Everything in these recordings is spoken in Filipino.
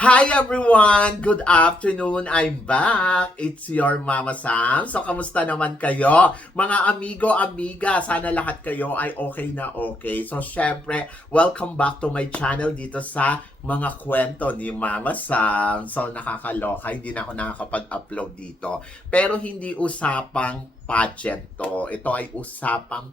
Hi everyone! Good afternoon! I'm back! It's your Mama Sam. So, kamusta naman kayo? Mga amigo, amiga, sana lahat kayo ay okay na okay. So, syempre, welcome back to my channel dito sa mga kwento ni Mama Sam. So, nakakaloka. Hindi na ako nakakapag-upload dito. Pero hindi usapang pageant to. Ito ay usapang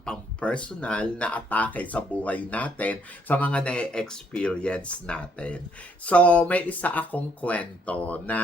pang-personal na atake sa buhay natin, sa mga na-experience natin. So, may isa akong kwento na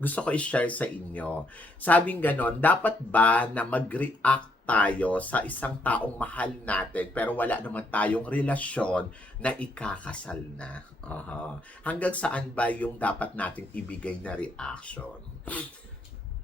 gusto ko i-share sa inyo. Sabing ganon, dapat ba na mag-react tayo sa isang taong mahal natin pero wala naman tayong relasyon na ikakasal na. Aha. Hanggang saan ba yung dapat nating ibigay na reaction?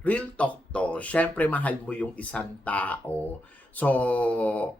real talk to, syempre mahal mo yung isang tao. So,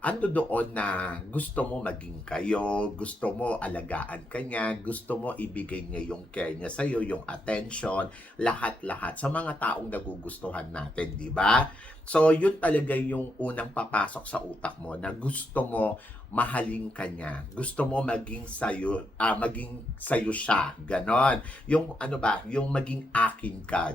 ando doon na gusto mo maging kayo, gusto mo alagaan ka niya, gusto mo ibigay niya yung care niya sa'yo, yung attention, lahat-lahat sa mga taong nagugustuhan natin, di ba? So, yun talaga yung unang papasok sa utak mo na gusto mo mahalin ka niya. Gusto mo maging sayo, ah, maging sayo siya, ganon. Yung ano ba, yung maging akin ka,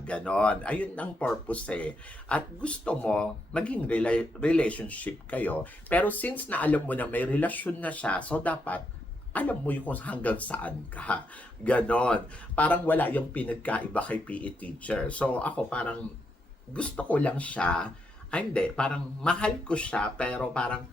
ganon. Ayun ang purpose eh. At gusto mo maging rela- relationship kayo. Pero since na alam mo na may relasyon na siya, so dapat alam mo yung kung hanggang saan ka. Ganon. Parang wala yung pinagkaiba kay PE teacher. So ako parang gusto ko lang siya. Ay hindi, parang mahal ko siya pero parang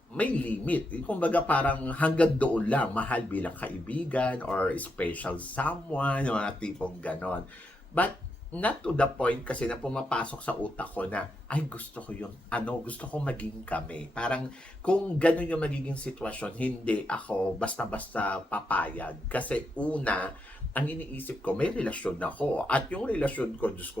may limit. Kumbaga parang hanggang doon lang, mahal bilang kaibigan or special someone, mga tipong ganon. But not to the point kasi na pumapasok sa utak ko na, ay gusto ko yung, ano, gusto ko maging kami. Parang kung ganun yung magiging sitwasyon, hindi ako basta-basta papayag. Kasi una, ang iniisip ko, may relasyon ako. At yung relasyon ko, Diyos ko,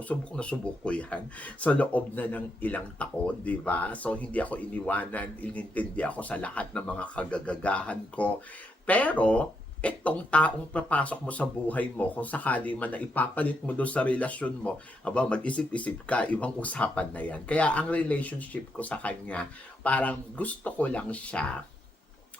subok na subok yan sa loob na ng ilang taon, di ba? So, hindi ako iniwanan, inintindi ako sa lahat ng mga kagagagahan ko. Pero, etong taong papasok mo sa buhay mo, kung sakali man na ipapalit mo doon sa relasyon mo, aba, mag-isip-isip ka, ibang usapan na yan. Kaya ang relationship ko sa kanya, parang gusto ko lang siya,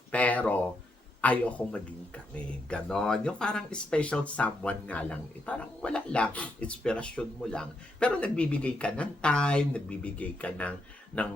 pero ayoko maging kami. Ganon. Yung parang special someone nga lang. Eh, parang wala lang. Inspirasyon mo lang. Pero nagbibigay ka ng time, nagbibigay ka ng, ng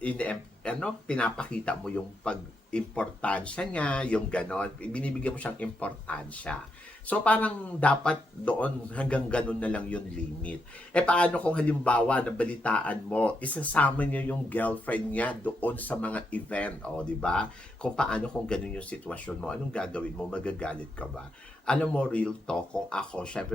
in, ano, pinapakita mo yung pag importansya niya, yung ganon. Binibigyan mo siyang importansya. So parang dapat doon hanggang ganun na lang yung limit. Eh paano kung halimbawa nabalitaan mo, isasama niya yung girlfriend niya doon sa mga event, o di ba? Kung paano kung ganun yung sitwasyon mo, anong gagawin mo? Magagalit ka ba? Alam mo, real talk, kung ako, syempre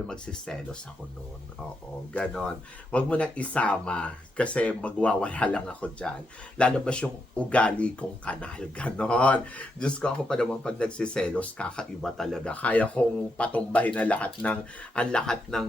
magsiselos ako noon. Oo, ganon. Huwag mo nang isama kasi magwawala lang ako dyan. Lalabas yung ugali kong kanal. Ganon. Diyos ko, ako pa naman pag nagsiselos, kakaiba talaga. Kaya kong patumbahin na lahat ng, ang lahat ng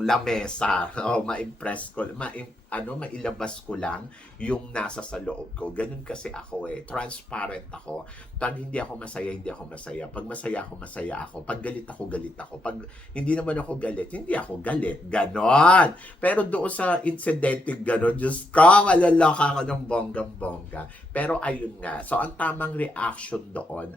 lamesa. O, ma-impress ko. Ma ano, mailabas ko lang yung nasa sa loob ko. Ganun kasi ako eh. Transparent ako. Pag hindi ako masaya, hindi ako masaya. Pag masaya ako, masaya ako. Pag galit ako, galit ako. Pag hindi naman ako galit, hindi ako galit. Ganon. Pero doon sa incidente ganon, Diyos ko, malalaka ako ng bonggang-bongga. Pero ayun nga. So, ang tamang reaction doon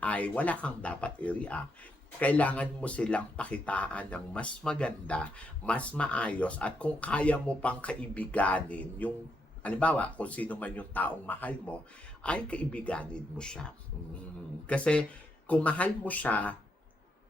ay wala kang dapat i-react kailangan mo silang pakitaan ng mas maganda, mas maayos, at kung kaya mo pang kaibiganin yung, halimbawa, kung sino man yung taong mahal mo, ay kaibiganin mo siya. Mm. Kasi kung mahal mo siya,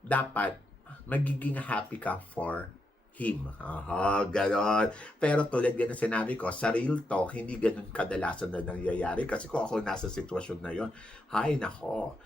dapat magiging happy ka for him. Aha, ganon. Pero tulad na sinabi ko, sa real talk, hindi ganon kadalasan na nangyayari. Kasi kung ako nasa sitwasyon na yon, hay nako,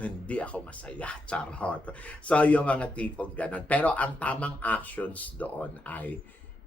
hindi ako masaya. Charot. So, yung mga tipong ganon. Pero ang tamang actions doon ay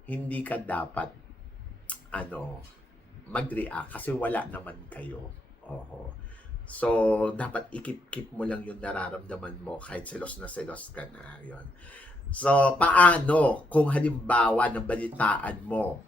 hindi ka dapat ano, mag-react kasi wala naman kayo. Oho. So, dapat ikip-keep mo lang yung nararamdaman mo kahit selos na selos ka na. Yun. So, paano kung halimbawa nabalitaan mo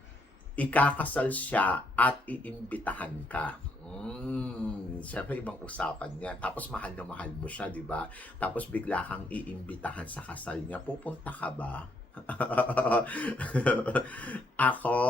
ikakasal siya at iimbitahan ka. Mm, Siyempre, ibang usapan yan. Tapos, mahal na mahal mo siya, di ba? Tapos, bigla kang iimbitahan sa kasal niya. Pupunta ka ba? Ako,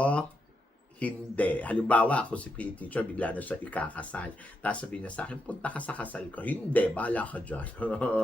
hindi. Halimbawa, ako si PE teacher, bigla na siya ikakasal. Tapos sabihin niya sa akin, punta ka sa kasal ko. Hindi, bahala ka dyan.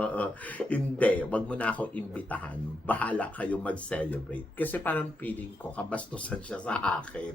hindi, wag mo na ako imbitahan. Bahala kayo mag-celebrate. Kasi parang feeling ko, kabastusan siya sa akin.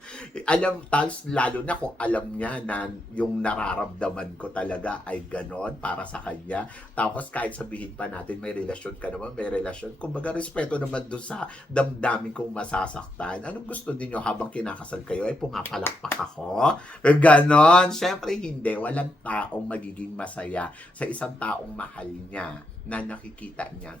Alam, tapos lalo na kung alam niya na yung nararamdaman ko talaga ay ganon para sa kanya. Tapos kahit sabihin pa natin, may relasyon ka naman, may relasyon. Kumbaga, respeto naman doon sa damdamin kong masasaktan. Anong gusto ninyo habang kinakasal kayo? Ay, pumapalakpak ako? Ganon. Siyempre, hindi. Walang taong magiging masaya sa isang taong mahal niya na nakikita niyang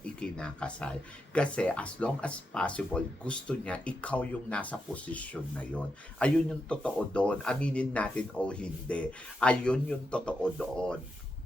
ikinakasal. Kasi as long as possible, gusto niya ikaw yung nasa posisyon na yon. Ayun yung totoo doon. Aminin natin o hindi. Ayun yung totoo doon.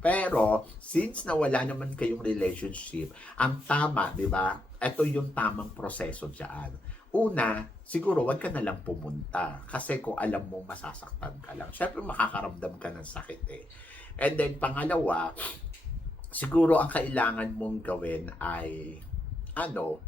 Pero, since na wala naman kayong relationship, ang tama, di ba? Ito yung tamang proseso dyan. Una, siguro wag ka na lang pumunta. Kasi kung alam mo masasaktan ka lang, syempre makakaramdam ka ng sakit eh. And then, pangalawa, siguro ang kailangan mong gawin ay, ano,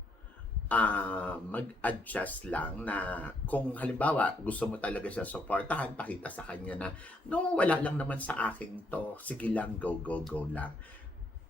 ah mag-adjust lang na kung halimbawa gusto mo talaga siya supportahan, pakita sa kanya na no, wala lang naman sa akin to. Sige lang, go, go, go lang.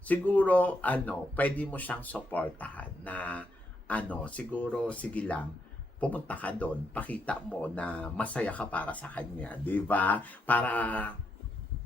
Siguro, ano, pwede mo siyang supportahan na, ano, siguro, sige lang, pumunta ka doon, pakita mo na masaya ka para sa kanya, di ba? Para,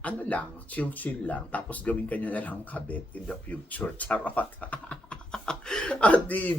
ano lang, chill-chill lang, tapos gawin ka niya na lang kabit in the future. Charot. ah, di?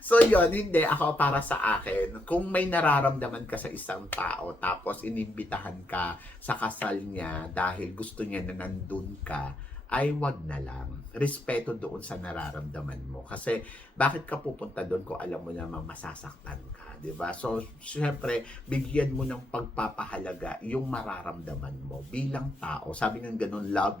So, yon hindi ako para sa akin. Kung may nararamdaman ka sa isang tao, tapos inimbitahan ka sa kasal niya dahil gusto niya na nandun ka, ay wag na lang. Respeto doon sa nararamdaman mo. Kasi, bakit ka pupunta doon kung alam mo namang masasaktan ka, di ba? So, syempre, bigyan mo ng pagpapahalaga yung mararamdaman mo bilang tao. Sabi nga ganun, love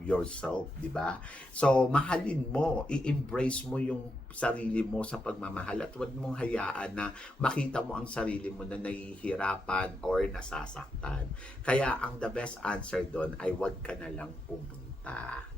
yourself, di ba? So, mahalin mo, i-embrace mo yung sarili mo sa pagmamahal at huwag mong hayaan na makita mo ang sarili mo na nahihirapan or nasasaktan. Kaya ang the best answer doon ay huwag ka na lang pumunta.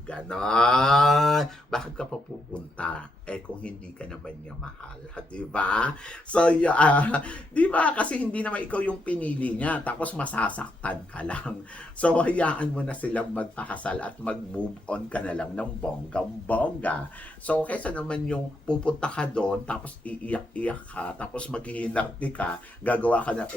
Ganon. Bakit ka pa pupunta? Eh kung hindi ka naman niya mahal, di ba? So, yeah, di ba? Kasi hindi naman ikaw yung pinili niya, tapos masasaktan ka lang. So, hayaan mo na silang magpakasal at mag-move on ka na lang ng bonggang-bongga. So, kaysa naman yung pupunta ka doon, tapos iiyak-iyak ka, tapos maghihinarti ka, gagawa ka ng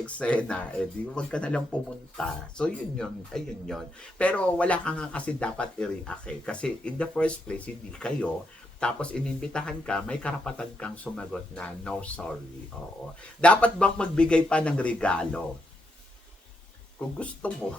eksena, eh di wag ka na lang pumunta. So, yun yun, ayun yun. Pero wala ka nga kasi dapat i-react eh. Kasi in the first place, hindi kayo, tapos inimbitahan ka, may karapatan kang sumagot na no sorry. Oo. Dapat bang magbigay pa ng regalo? Kung gusto mo.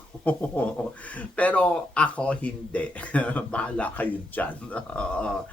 Pero ako hindi. Bahala kayo dyan. Oo.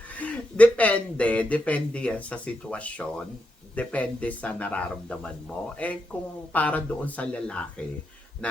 depende. Depende yan sa sitwasyon. Depende sa nararamdaman mo. Eh kung para doon sa lalaki na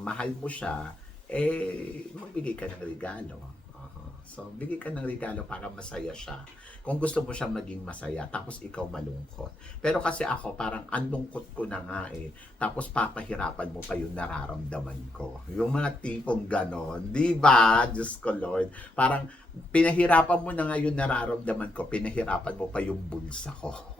mahal mo siya, eh magbigay ka ng regalo. Oo. So, bigay ka ng regalo para masaya siya. Kung gusto mo siya maging masaya, tapos ikaw malungkot. Pero kasi ako, parang anlungkot ko na nga eh. Tapos papahirapan mo pa yung nararamdaman ko. Yung mga tipong ganon. Di ba? Diyos ko Lord. Parang pinahirapan mo na nga yung nararamdaman ko, pinahirapan mo pa yung bulsa ko.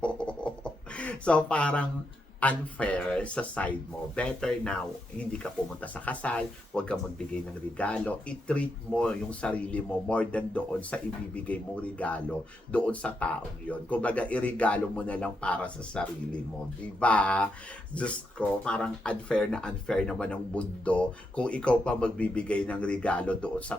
so parang unfair sa side mo. Better now, hindi ka pumunta sa kasal, huwag ka magbigay ng regalo, i-treat mo yung sarili mo more than doon sa ibibigay mong regalo doon sa taong yon. Kumbaga, irigalo mo na lang para sa sarili mo. Di ba? Diyos ko, parang unfair na unfair naman ang mundo kung ikaw pa magbibigay ng regalo doon sa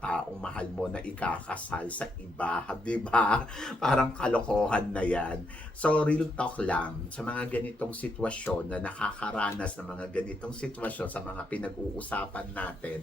taong mahal mo na ikakasal sa iba. Di ba? Parang kalokohan na yan. So, real talk lang, sa mga ganitong sitwasyon na nakakaranas ng mga ganitong sitwasyon sa mga pinag-uusapan natin,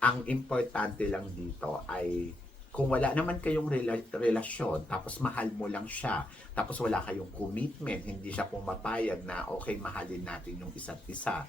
ang importante lang dito ay kung wala naman kayong rela- relasyon, tapos mahal mo lang siya, tapos wala kayong commitment, hindi siya pumapayag na okay, mahalin natin yung isa't isa.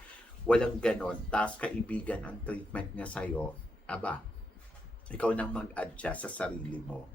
Walang ganon, tapos kaibigan ang treatment niya sa'yo, aba, ikaw nang mag-adjust sa sarili mo.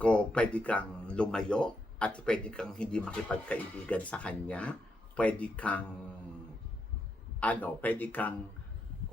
Kung pwede kang lumayo, at pwede kang hindi makipagkaibigan sa kanya, pwede kang ano, pwede kang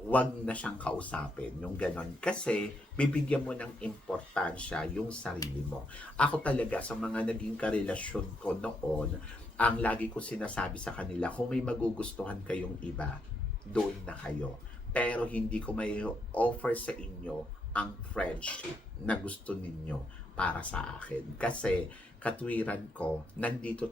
wag na siyang kausapin, yung ganon. Kasi, bibigyan mo ng importansya yung sarili mo. Ako talaga, sa mga naging karelasyon ko noon, ang lagi ko sinasabi sa kanila, kung may magugustuhan kayong iba, doon na kayo. Pero hindi ko may offer sa inyo ang friendship na gusto ninyo para sa akin. Kasi katwiran ko, nandito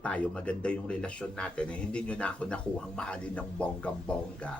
tayo, maganda yung relasyon natin. Eh, hindi nyo na ako nakuhang mahalin ng bonggang-bongga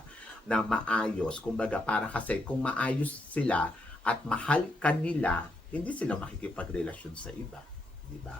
na maayos. Kumbaga, para kasi kung maayos sila at mahal ka nila, hindi sila makikipagrelasyon sa iba. Di ba?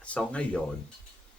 So ngayon,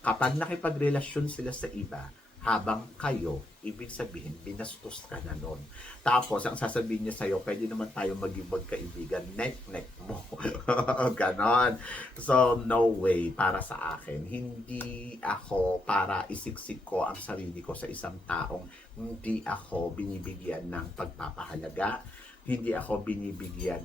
kapag nakipagrelasyon sila sa iba, habang kayo, ibig sabihin, binastos ka na nun. Tapos, ang sasabihin niya sa'yo, pwede naman tayo maging magkaibigan, neck-neck mo. Ganon. So, no way para sa akin. Hindi ako para isiksik ko ang sarili ko sa isang taong hindi ako binibigyan ng pagpapahalaga, hindi ako binibigyan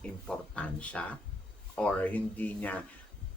importansya, or hindi niya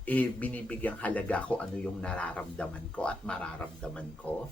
eh, binibigyang halaga ko ano yung nararamdaman ko at mararamdaman ko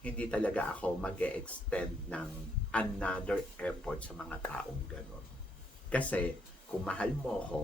hindi talaga ako mag extend ng another effort sa mga taong ganon. Kasi, kung mahal mo ako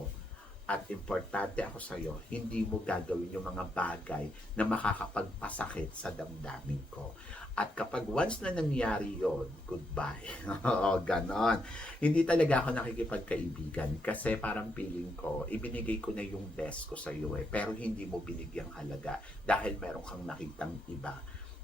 at importante ako sa iyo, hindi mo gagawin yung mga bagay na makakapagpasakit sa damdamin ko. At kapag once na nangyari yon goodbye. Oo, ganon. Hindi talaga ako nakikipagkaibigan kasi parang feeling ko, ibinigay ko na yung best ko sa iyo eh. Pero hindi mo binigyang halaga dahil meron kang nakitang iba.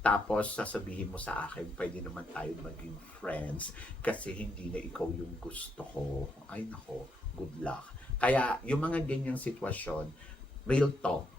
Tapos sasabihin mo sa akin, pwede naman tayo maging friends kasi hindi na ikaw yung gusto ko. Ay nako, good luck. Kaya yung mga ganyang sitwasyon, real talk,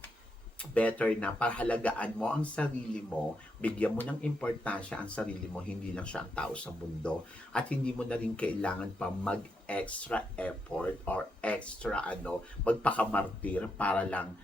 better na pahalagaan mo ang sarili mo, bigyan mo ng importansya ang sarili mo, hindi lang siya ang tao sa mundo, at hindi mo na rin kailangan pa mag-extra effort or extra ano, magpakamartir para lang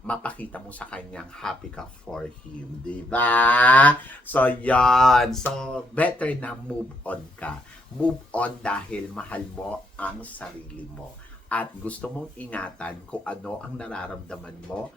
mapakita mo sa kanyang happy ka for him, di ba? So, yan. So, better na move on ka. Move on dahil mahal mo ang sarili mo. At gusto mong ingatan kung ano ang nararamdaman mo.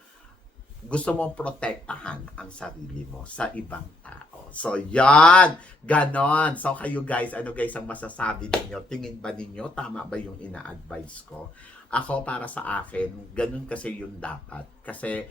Gusto mong protektahan ang sarili mo sa ibang tao. So, yan. Ganon. So, kayo guys, ano guys ang masasabi ninyo? Tingin ba ninyo? Tama ba yung ina-advise ko? Ako, para sa akin, ganun kasi yung dapat. Kasi,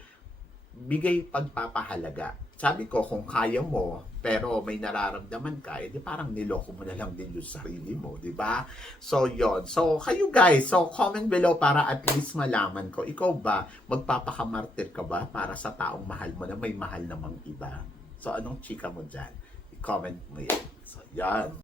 bigay pagpapahalaga. Sabi ko, kung kaya mo, pero may nararamdaman ka, edi parang niloko mo na lang din yung sarili mo, di ba? So, yon So, kayo guys, so comment below para at least malaman ko, ikaw ba, magpapakamartir ka ba para sa taong mahal mo na may mahal namang iba? So, anong chika mo dyan? I-comment mo yan. So, yan.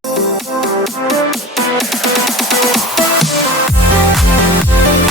Bye.